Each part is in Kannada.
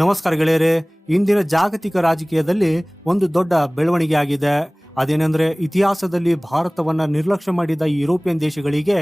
ನಮಸ್ಕಾರ ಗೆಳೆಯರೆ, ಇಂದಿನ ಜಾಗತಿಕ ರಾಜಕೀಯದಲ್ಲಿ ಒಂದು ದೊಡ್ಡ ಬೆಳವಣಿಗೆ ಆಗಿದೆ ಅದೇನೆಂದ್ರೆ ಇತಿಹಾಸದಲ್ಲಿ ಭಾರತವನ್ನ ನಿರ್ಲಕ್ಷ್ಯ ಮಾಡಿದ ಯುರೋಪಿಯನ್ ದೇಶಗಳಿಗೆ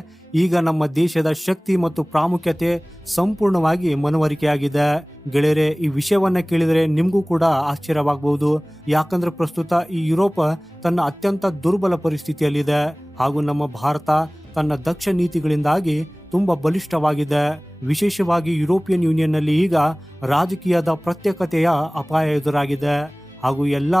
ಈಗ ನಮ್ಮ ದೇಶದ ಶಕ್ತಿ ಮತ್ತು ಪ್ರಾಮುಖ್ಯತೆ ಸಂಪೂರ್ಣವಾಗಿ ಮನವರಿಕೆಯಾಗಿದೆ. ಗೆಳೆಯರೆ, ಈ ವಿಷಯವನ್ನ ಕೇಳಿದರೆ ನಿಮಗೂ ಕೂಡ ಆಶ್ಚರ್ಯವಾಗಬಹುದು. ಯಾಕಂದ್ರೆ ಪ್ರಸ್ತುತ ಈ ಯುರೋಪ್ ತನ್ನ ಅತ್ಯಂತ ದುರ್ಬಲ ಪರಿಸ್ಥಿತಿಯಲ್ಲಿದೆ. ಹಾಗೂ ನಮ್ಮ ಭಾರತ ತನ್ನ ದಕ್ಷ ನೀತಿಗಳಿಂದಾಗಿ ತುಂಬಾ ಬಲಿಷ್ಠವಾಗಿದೆ. ವಿಶೇಷವಾಗಿ ಯುರೋಪಿಯನ್ ಯೂನಿಯನ್ನಲ್ಲಿ ಈಗ ರಾಜಕೀಯದ ಪ್ರತ್ಯೇಕತೆಯ ಅಪಾಯ ಎದುರಾಗಿದೆ. ಹಾಗೂ ಎಲ್ಲಾ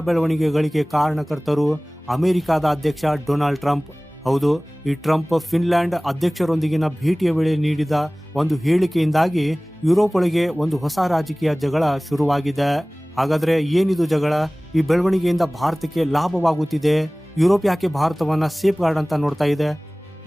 ಬೆಳವಣಿಗೆಗಳಿಗೆ ಕಾರಣಕರ್ತರು ಅಮೆರಿಕದ ಅಧ್ಯಕ್ಷ ಡೊನಾಲ್ಡ್ ಟ್ರಂಪ್. ಹೌದು, ಈ ಟ್ರಂಪ್ ಫಿನ್ಲ್ಯಾಂಡ್ ಅಧ್ಯಕ್ಷರೊಂದಿಗಿನ ಭೇಟಿಯ ವೇಳೆ ನೀಡಿದ ಒಂದು ಹೇಳಿಕೆಯಿಂದಾಗಿ ಯುರೋಪ್ ಒಳಗೆ ಒಂದು ಹೊಸ ರಾಜಕೀಯ ಜಗಳ ಶುರುವಾಗಿದೆ. ಹಾಗಾದ್ರೆ ಏನಿದು ಜಗಳ? ಈ ಬೆಳವಣಿಗೆಯಿಂದ ಭಾರತಕ್ಕೆ ಲಾಭವಾಗುತ್ತಿದೆ. ಯುರೋಪ್ ಯಾಕೆ ಭಾರತವನ್ನ ಸೇಫ್ ಗಾರ್ಡ್ ಅಂತ ನೋಡ್ತಾ ಇದೆ?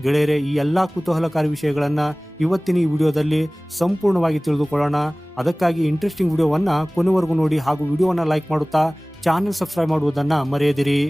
ಗೆಳೆಯರೆ, ಈ ಎಲ್ಲ ಕುತೂಹಲಕಾರಿ ವಿಷಯಗಳನ್ನು ಇವತ್ತಿನ ಈ ವಿಡಿಯೋದಲ್ಲಿ ಸಂಪೂರ್ಣವಾಗಿ ತಿಳಿದುಕೊಳ್ಳೋಣ. ಅದಕ್ಕಾಗಿ ಇಂಟ್ರೆಸ್ಟಿಂಗ್ ವಿಡಿಯೋವನ್ನ ಕೊನೆವರೆಗೂ ನೋಡಿ ಹಾಗೂ ವಿಡಿಯೋವನ್ನ ಲೈಕ್ ಮಾಡುತ್ತಾ ಚಾನೆಲ್ ಸಬ್ಸ್ಕ್ರೈಬ್ ಮಾಡುವುದನ್ನ ಮರೆಯದಿರಿ.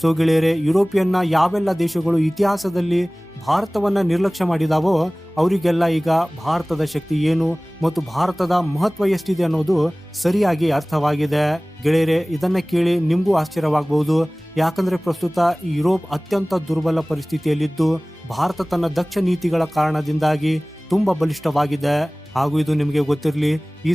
ಸೊ ಗೆಳೆಯರೆ, ಯುರೋಪಿಯನ್ನ ಯಾವೆಲ್ಲ ದೇಶಗಳು ಇತಿಹಾಸದಲ್ಲಿ ಭಾರತವನ್ನ ನಿರ್ಲಕ್ಷ್ಯ ಮಾಡಿದಾವೋ ಅವರಿಗೆಲ್ಲ ಈಗ ಭಾರತದ ಶಕ್ತಿ ಏನು ಮತ್ತು ಭಾರತದ ಮಹತ್ವ ಎಷ್ಟಿದೆ ಅನ್ನೋದು ಸರಿಯಾಗಿ ಅರ್ಥವಾಗಿದೆ. ಗೆಳೆಯರೆ, ಇದನ್ನ ಕೇಳಿ ನಿಮಗೂ ಆಶ್ಚರ್ಯವಾಗಬಹುದು. ಯಾಕಂದ್ರೆ ಪ್ರಸ್ತುತ ಯುರೋಪ್ ಅತ್ಯಂತ ದುರ್ಬಲ ಪರಿಸ್ಥಿತಿಯಲ್ಲಿದ್ದು, ಭಾರತ ತನ್ನ ದಕ್ಷ ನೀತಿಗಳ ಕಾರಣದಿಂದಾಗಿ ತುಂಬಾ ಬಲಿಷ್ಠವಾಗಿದೆ. ಹಾಗೂ ಇದು ನಿಮಗೆ ಗೊತ್ತಿರಲಿ, ಈ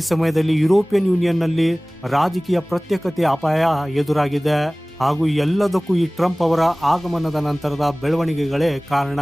ಸಮಯದಲ್ಲಿ ಯುರೋಪಿಯನ್ ಯೂನಿಯನ್ನಲ್ಲಿ ರಾಜಕೀಯ ಪ್ರತ್ಯೇಕತೆ ಅಪಾಯ ಎದುರಾಗಿದೆ. ಹಾಗೂ ಎಲ್ಲದಕ್ಕೂ ಈ ಟ್ರಂಪ್ ಅವರ ಆಗಮನದ ನಂತರದ ಬೆಳವಣಿಗೆಗಳೇ ಕಾರಣ.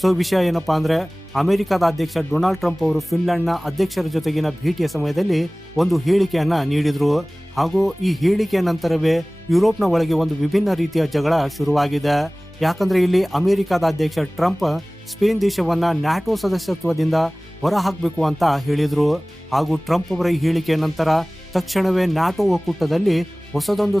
ಸೊ, ವಿಷಯ ಏನಪ್ಪಾ ಅಂದ್ರೆ, ಅಮೆರಿಕದ ಅಧ್ಯಕ್ಷ ಡೊನಾಲ್ಡ್ ಟ್ರಂಪ್ ಅವರು ಫಿನ್ಲ್ಯಾಂಡ್ನ ಅಧ್ಯಕ್ಷರ ಜೊತೆಗಿನ ಭೇಟಿಯ ಸಮಯದಲ್ಲಿ ಒಂದು ಹೇಳಿಕೆಯನ್ನ ನೀಡಿದ್ರು. ಹಾಗೂ ಈ ಹೇಳಿಕೆಯ ನಂತರವೇ ಯುರೋಪ್ನ ಒಳಗೆ ಒಂದು ವಿಭಿನ್ನ ರೀತಿಯ ಜಗಳ ಶುರುವಾಗಿದೆ. ಯಾಕಂದ್ರೆ ಇಲ್ಲಿ ಅಮೆರಿಕದ ಅಧ್ಯಕ್ಷ ಟ್ರಂಪ್ ಸ್ಪೇನ್ ದೇಶವನ್ನ ನ್ಯಾಟೋ ಸದಸ್ಯತ್ವದಿಂದ ಹೊರಹಾಕಬೇಕು ಅಂತ ಹೇಳಿದ್ರು. ಹಾಗೂ ಟ್ರಂಪ್ ಅವರ ಈ ಹೇಳಿಕೆಯ ನಂತರ ತಕ್ಷಣವೇ ನಾಟೋ ಒಕ್ಕೂಟದಲ್ಲಿ ಹೊಸದೊಂದು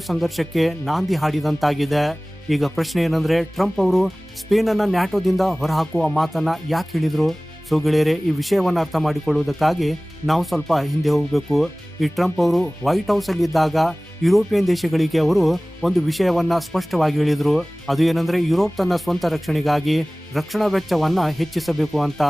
ಸಂಘರ್ಷಕ್ಕೆ ನಾಂದಿ ಹಾಡಿದಂತಾಗಿದೆ. ಈಗ ಪ್ರಶ್ನೆ ಏನಂದ್ರೆ, ಟ್ರಂಪ್ ಅವರು ಸ್ಪೇನ್ ಅನ್ನ ನ್ಯಾಟೋದಿಂದ ಹೊರಹಾಕುವ ಮಾತನ್ನ ಯಾಕೆ ಹೇಳಿದ್ರು? ಸೊ ಗೆಳೆಯರೆ, ಈ ವಿಷಯವನ್ನ ಅರ್ಥ ಮಾಡಿಕೊಳ್ಳುವುದಕ್ಕಾಗಿ ನಾವು ಸ್ವಲ್ಪ ಹಿಂದೆ ಹೋಗಬೇಕು. ಈ ಟ್ರಂಪ್ ಅವರು ವೈಟ್ ಹೌಸ್ ಅಲ್ಲಿ ಇದ್ದಾಗ ಯುರೋಪಿಯನ್ ದೇಶಗಳಿಗೆ ಅವರು ಒಂದು ವಿಷಯವನ್ನ ಸ್ಪಷ್ಟವಾಗಿ ಹೇಳಿದ್ರು. ಅದು ಏನಂದ್ರೆ, ಯುರೋಪ್ ತನ್ನ ಸ್ವಂತ ರಕ್ಷಣೆಗಾಗಿ ರಕ್ಷಣಾ ವೆಚ್ಚವನ್ನ ಹೆಚ್ಚಿಸಬೇಕು ಅಂತ.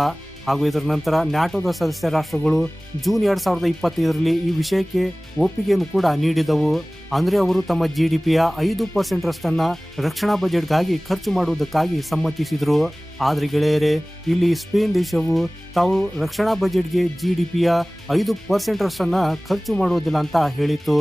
ಹಾಗೂ ಇದರ ನಂತರ ನ್ಯಾಟೋದ ಸದಸ್ಯ ರಾಷ್ಟ್ರಗಳು ಜೂನ್ ಎರಡ್ ಸಾವಿರದ ಇಪ್ಪತ್ತೈದರಲ್ಲಿ ಈ ವಿಷಯಕ್ಕೆ ಒಪ್ಪಿಗೆಯನ್ನು ಕೂಡ ನೀಡಿದವು. ಅಂದ್ರೆ ಅವರು ತಮ್ಮ ಜಿ ಡಿ ಪಿಯ ಐದು ಪರ್ಸೆಂಟ್ ರಷ್ಟನ್ನ ರಕ್ಷಣಾ ಬಜೆಟ್ಗಾಗಿ ಖರ್ಚು ಮಾಡುವುದಕ್ಕಾಗಿ ಸಮ್ಮತಿಸಿದರು. ಆದರೆ ಗೆಳೆಯರೇ, ಇಲ್ಲಿ ಸ್ಪೇನ್ ದೇಶವು ತಾವು ರಕ್ಷಣಾ ಬಜೆಟ್ಗೆ ಜಿ ಡಿ ಪಿಯ ಐದು ಪರ್ಸೆಂಟ್ ರಷ್ಟನ್ನ ಖರ್ಚು ಮಾಡುವುದಿಲ್ಲ ಅಂತ ಹೇಳಿತ್ತು.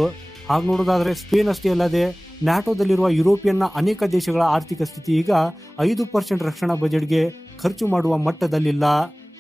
ಹಾಗೆ ನೋಡೋದಾದ್ರೆ ಸ್ಪೇನ್ ಅಷ್ಟೇ ಅಲ್ಲದೆ ನ್ಯಾಟೋದಲ್ಲಿರುವ ಯುರೋಪಿಯನ್ನ ಅನೇಕ ದೇಶಗಳ ಆರ್ಥಿಕ ಸ್ಥಿತಿ ಈಗ ಐದು ಪರ್ಸೆಂಟ್ ರಕ್ಷಣಾ ಬಜೆಟ್ಗೆ ಖರ್ಚು ಮಾಡುವ ಮಟ್ಟದಲ್ಲಿಲ್ಲ.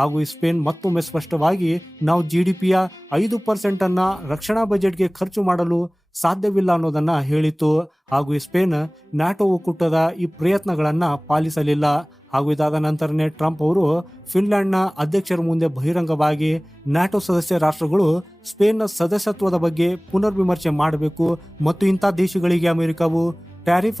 ಹಾಗೂ ಸ್ಪೇನ್ ಮತ್ತೊಮ್ಮೆ ಸ್ಪಷ್ಟವಾಗಿ ನಾವು ಜಿ ಡಿ ಪಿಯ ಐದು ಪರ್ಸೆಂಟ್ ಅನ್ನ ರಕ್ಷಣಾ ಬಜೆಟ್ಗೆ ಖರ್ಚು ಮಾಡಲು ಸಾಧ್ಯವಿಲ್ಲ ಅನ್ನೋದನ್ನ ಹೇಳಿತು ಹಾಗೂ ಸ್ಪೇನ್ ನ್ಯಾಟೋ ಒಕ್ಕೂಟದ ಈ ಪ್ರಯತ್ನಗಳನ್ನ ಪಾಲಿಸಲಿಲ್ಲ. ಹಾಗೂ ಇದಾದ ನಂತರನೇ ಟ್ರಂಪ್ ಅವರು ಫಿನ್ಲ್ಯಾಂಡ್ನ ಅಧ್ಯಕ್ಷರ ಮುಂದೆ ಬಹಿರಂಗವಾಗಿ ನ್ಯಾಟೋ ಸದಸ್ಯ ರಾಷ್ಟ್ರಗಳು ಸ್ಪೇನ್ನ ಸದಸ್ಯತ್ವದ ಬಗ್ಗೆ ಪುನರ್ವಿಮರ್ಶೆ ಮಾಡಬೇಕು ಮತ್ತು ಇಂಥ ದೇಶಗಳಿಗೆ ಅಮೆರಿಕವು ಟ್ಯಾರಿಫ್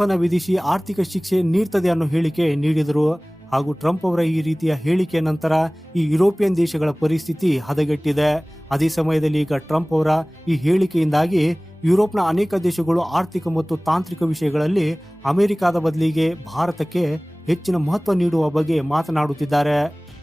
ಅನ್ನು ವಿಧಿಸಿ ಆರ್ಥಿಕ ಶಿಕ್ಷೆ ನೀಡ್ತದೆ ಅನ್ನೋ ಹೇಳಿಕೆ ನೀಡಿದರು. ಹಾಗೂ ಟ್ರಂಪ್ ಅವರ ಈ ರೀತಿಯ ಹೇಳಿಕೆ ನಂತರ ಈ ಯುರೋಪಿಯನ್ ದೇಶಗಳ ಪರಿಸ್ಥಿತಿ ಹದಗೆಟ್ಟಿದೆ. ಅದೇ ಸಮಯದಲ್ಲಿ ಈಗ ಟ್ರಂಪ್ ಅವರ ಈ ಹೇಳಿಕೆಯಿಂದಾಗಿ ಯುರೋಪ್ನ ಅನೇಕ ದೇಶಗಳು ಆರ್ಥಿಕ ಮತ್ತು ತಾಂತ್ರಿಕ ವಿಷಯಗಳಲ್ಲಿ ಅಮೆರಿಕದ ಬದಲಿಗೆ ಭಾರತಕ್ಕೆ ಹೆಚ್ಚಿನ ಮಹತ್ವ ನೀಡುವ ಬಗ್ಗೆ ಮಾತನಾಡುತ್ತಿದ್ದಾರೆ.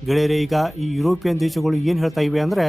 ಗೆಳೆಯರೆ, ಈಗ ಈ ಯುರೋಪಿಯನ್ ದೇಶಗಳು ಏನು ಹೇಳ್ತಾ ಇವೆ ಅಂದ್ರೆ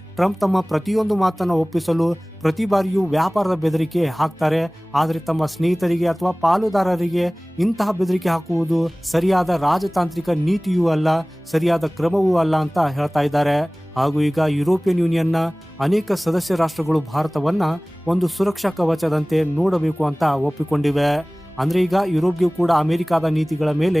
ಟ್ರಂಪ್ ತಮ್ಮ ಪ್ರತಿಯೊಂದು ಮಾತನ್ನು ಒಪ್ಪಿಸಲು ಪ್ರತಿ ಬಾರಿಯೂ ವ್ಯಾಪಾರದ ಬೆದರಿಕೆ ಹಾಕ್ತಾರೆ. ಆದರೆ ತಮ್ಮ ಸ್ನೇಹಿತರಿಗೆ ಅಥವಾ ಪಾಲುದಾರರಿಗೆ ಇಂತಹ ಬೆದರಿಕೆ ಹಾಕುವುದು ಸರಿಯಾದ ರಾಜತಾಂತ್ರಿಕ ನೀತಿಯೂ ಅಲ್ಲ, ಸರಿಯಾದ ಕ್ರಮವೂ ಅಲ್ಲ ಅಂತ ಹೇಳ್ತಾ ಇದ್ದಾರೆ. ಹಾಗೂ ಈಗ ಯುರೋಪಿಯನ್ ಯೂನಿಯನ್ನ ಅನೇಕ ಸದಸ್ಯ ರಾಷ್ಟ್ರಗಳು ಭಾರತವನ್ನ ಒಂದು ಸುರಕ್ಷಾ ಕವಚದಂತೆ ನೋಡಬೇಕು ಅಂತ ಒಪ್ಪಿಕೊಂಡಿವೆ. ಅಂದ್ರೆ ಈಗ ಯುರೋಪ್ಗೆ ಕೂಡ ಅಮೆರಿಕದ ನೀತಿಗಳ ಮೇಲೆ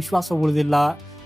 ವಿಶ್ವಾಸ ಉಳಿದಿಲ್ಲ.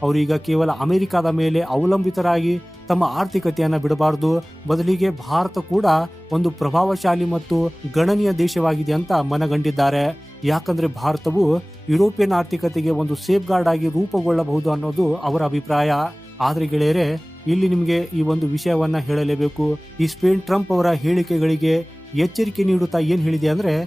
ಅವರೀಗ ಕೇವಲ ಅಮೆರಿಕದ ಮೇಲೆ ಅವಲಂಬಿತರಾಗಿ ತಮ್ಮ ಆರ್ಥಿಕತೆಯನ್ನು ಬಿಡಬಾರದು. ಬದಲಿಗೆ ಭಾರತ ಕೂಡ ಒಂದು ಪ್ರಭಾವಶಾಲಿ ಮತ್ತು ಗಣನೀಯ ದೇಶವಾಗಿದೆ ಅಂತ ಮನಗಂಡಿದ್ದಾರೆ. ಯಾಕಂದ್ರೆ ಭಾರತವು ಯುರೋಪಿಯನ್ ಆರ್ಥಿಕತೆಗೆ ಒಂದು ಸೇಫ್ ಗಾರ್ಡ್ ಆಗಿ ರೂಪುಗೊಳ್ಳಬಹುದು ಅನ್ನೋದು ಅವರ ಅಭಿಪ್ರಾಯ. ಆದ್ರೆ ಗೆಳೆಯರೆ, ಇಲ್ಲಿ ನಿಮಗೆ ಈ ಒಂದು ವಿಷಯವನ್ನ ಹೇಳಲೇಬೇಕು. ಈ ಸ್ಪೇನ್ ಟ್ರಂಪ್ ಅವರ ಹೇಳಿಕೆಗಳಿಗೆ ಎಚ್ಚರಿಕೆ ನೀಡುತ್ತಾ ಏನ್ ಹೇಳಿದೆ ಅಂದ್ರೆ,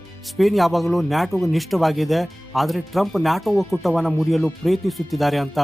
ಸ್ಪೇನ್ ಯಾವಾಗಲೂ ನ್ಯಾಟೋ ನಿಷ್ಠವಾಗಿದೆ, ಆದ್ರೆ ಟ್ರಂಪ್ ನ್ಯಾಟೋ ಒಕ್ಕೂಟವನ್ನ ಮುರಿಯಲು ಪ್ರಯತ್ನಿಸುತ್ತಿದ್ದಾರೆ ಅಂತ.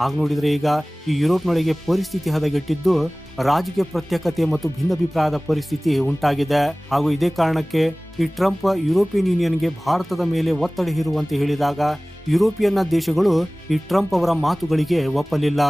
ಹಾಗೆ ನೋಡಿದ್ರೆ ಈಗ ಈ ಯುರೋಪ್ನೊಳಗೆ ಪರಿಸ್ಥಿತಿ ಹದಗೆಟ್ಟಿದ್ದು ರಾಜಕೀಯ ಪ್ರತ್ಯೇಕತೆ ಮತ್ತು ಭಿನ್ನಾಭಿಪ್ರಾಯದ ಪರಿಸ್ಥಿತಿ ಉಂಟಾಗಿದೆ. ಹಾಗೂ ಇದೇ ಕಾರಣಕ್ಕೆ ಈ ಟ್ರಂಪ್ ಯುರೋಪಿಯನ್ ಯೂನಿಯನ್ಗೆ ಭಾರತದ ಮೇಲೆ ಒತ್ತಡ ಹೇರುವಂತೆ ಹೇಳಿದಾಗ ಯುರೋಪಿಯನ್ನ ದೇಶಗಳು ಈ ಟ್ರಂಪ್ ಅವರ ಮಾತುಗಳಿಗೆ ಒಪ್ಪಲಿಲ್ಲ.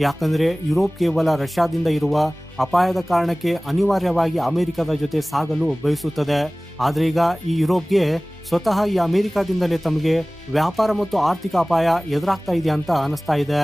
ಯಾಕಂದ್ರೆ ಯುರೋಪ್ ಕೇವಲ ರಷ್ಯಾದಿಂದ ಇರುವ ಅಪಾಯದ ಕಾರಣಕ್ಕೆ ಅನಿವಾರ್ಯವಾಗಿ ಅಮೆರಿಕದ ಜೊತೆ ಸಾಗಲು ಬಯಸುತ್ತದೆ. ಆದರೆ ಈಗ ಈ ಯುರೋಪ್ಗೆ ಸ್ವತಃ ಈ ಅಮೆರಿಕದಿಂದಲೇ ತಮಗೆ ವ್ಯಾಪಾರ ಮತ್ತು ಆರ್ಥಿಕ ಅಪಾಯ ಎದುರಾಗ್ತಾ ಇದೆ ಅಂತ ಅನಿಸ್ತಾ ಇದೆ.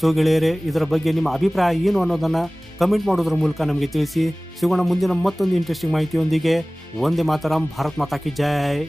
ಸೊ ಗೆಳೆಯರೆ, ಇದರ ಬಗ್ಗೆ ನಿಮ್ಮ ಅಭಿಪ್ರಾಯ ಏನು ಅನ್ನೋದನ್ನ ಕಮೆಂಟ್ ಮಾಡೋದ್ರ ಮೂಲಕ ನಮಗೆ ತಿಳಿಸಿ. ಸಿಗೋಣ ಮುಂದಿನ ಮತ್ತೊಂದು ಇಂಟ್ರೆಸ್ಟಿಂಗ್ ಮಾಹಿತಿಯೊಂದಿಗೆ. ಒಂದೇ ಮಾತರಂ, ಭಾರತ್ ಮಾತಾಕಿ ಜೈ.